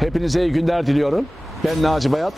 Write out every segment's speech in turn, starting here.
Hepinize iyi günler diliyorum. Ben Naci Bayat.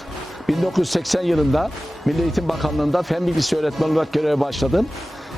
1980 yılında Milli Eğitim Bakanlığı'nda fen bilgisi öğretmeni olarak göreve başladım.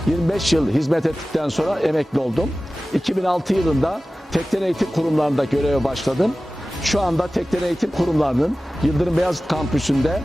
25 yıl hizmet ettikten sonra emekli oldum. 2006 yılında Tekten Eğitim Kurumlarında göreve başladım. Şu anda Tekten Eğitim Kurumlarının Yıldırım Beyazıt Kampüsü'nde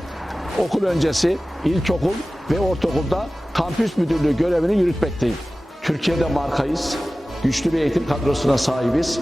okul öncesi ilkokul ve ortaokulda kampüs müdürlüğü görevini yürütmekteyim. Türkiye'de markayız. Güçlü bir eğitim kadrosuna sahibiz.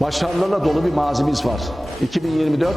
Başarılarla dolu bir mazimiz var. 2024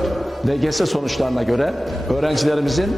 LGS sonuçlarına göre öğrencilerimizin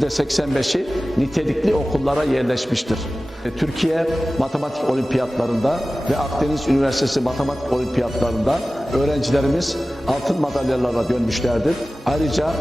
%85'i nitelikli okullara yerleşmiştir. E, Türkiye Matematik Olimpiyatlarında ve Akdeniz Üniversitesi Matematik Olimpiyatlarında öğrencilerimiz altın madalyalarla dönmüşlerdir. Ayrıca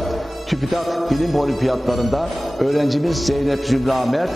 TÜBİTAK Bilim Olimpiyatlarında öğrencimiz Zeynep Zümra Mert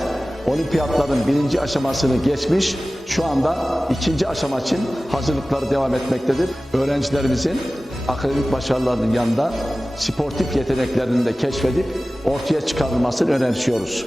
olimpiyatların birinci aşamasını geçmiş, şu anda ikinci aşama için hazırlıkları devam etmektedir. Öğrencilerimizin akademik başarılarının yanında sportif yeteneklerini de keşfedip ortaya çıkarılmasını önemsiyoruz.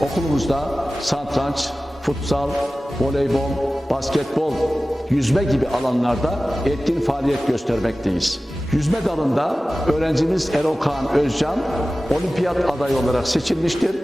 Okulumuzda satranç, futsal, voleybol, basketbol, yüzme gibi alanlarda etkin faaliyet göstermekteyiz. Yüzme dalında öğrencimiz Erol Kaan Özcan olimpiyat adayı olarak seçilmiştir.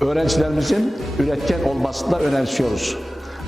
Öğrencilerimizin üretken olmasını da önemsiyoruz.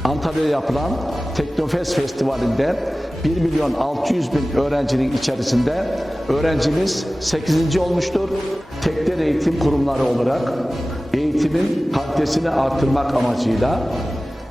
Antalya'da yapılan Teknofest Festivali'nde 1 milyon 600 bin öğrencinin içerisinde öğrencimiz 8. olmuştur. Tekten eğitim kurumları olarak eğitimin kalitesini artırmak amacıyla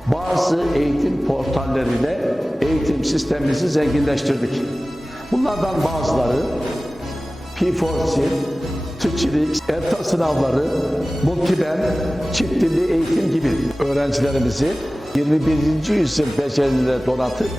bazı eğitim portalleriyle eğitim sistemimizi zenginleştirdik. Bunlardan bazıları P4C, Türkçilik, ERTA sınavları, Multiben, çift dilli eğitim gibi öğrencilerimizi 21. yüzyıl becerilerine donatıp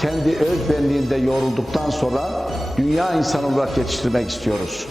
kendi özbenliğinde yorulduktan sonra dünya insanı olarak yetiştirmek istiyoruz.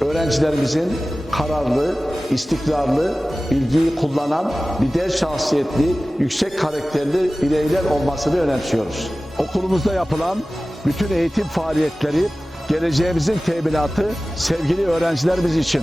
Öğrencilerimizin kararlı, istikrarlı, bilgiyi kullanan, lider şahsiyetli, yüksek karakterli bireyler olmasını önemsiyoruz. Okulumuzda yapılan bütün eğitim faaliyetleri geleceğimizin teminatı sevgili öğrencilerimiz için.